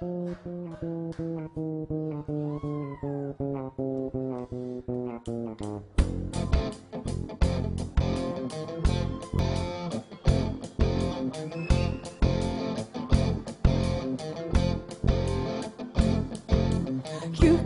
You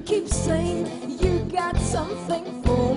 keep saying you got something for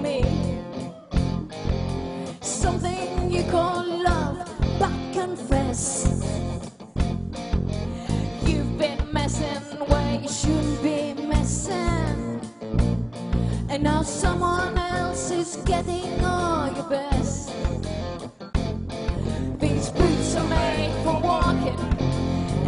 And now someone else is getting all your best. These boots are made for walking,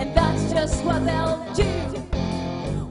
and that's just what they'll do.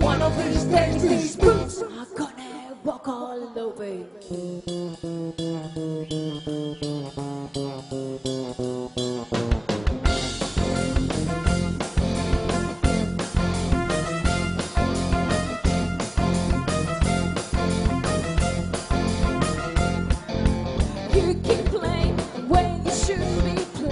One of these days, these boots are gonna walk all over you.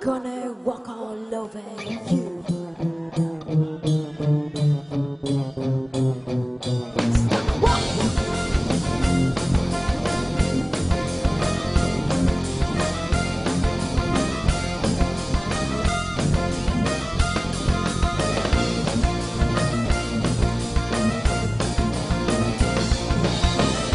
Boots are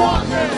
walking.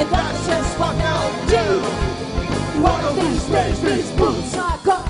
And that's just what I'll do. One of these days, these boots are gonna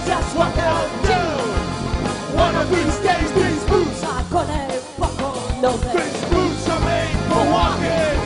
that's just what they'll do. One of these days, these boots are gonna walk all over you. These boots are made for walking.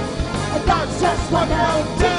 And that's just what they'll do.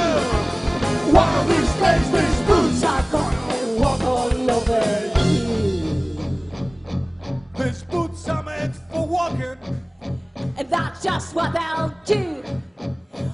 One of these days, these boots are gonna walk all over you. These boots are made for walking. And that's just what they'll do.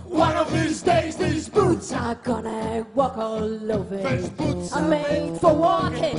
One of these days, these boots boots are gonna walk all over. you. boots are made for walking,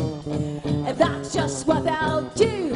and that's just what they'll do.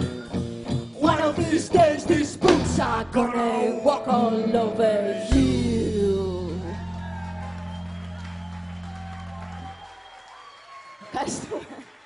One of these days, these boots are gonna walk all over you.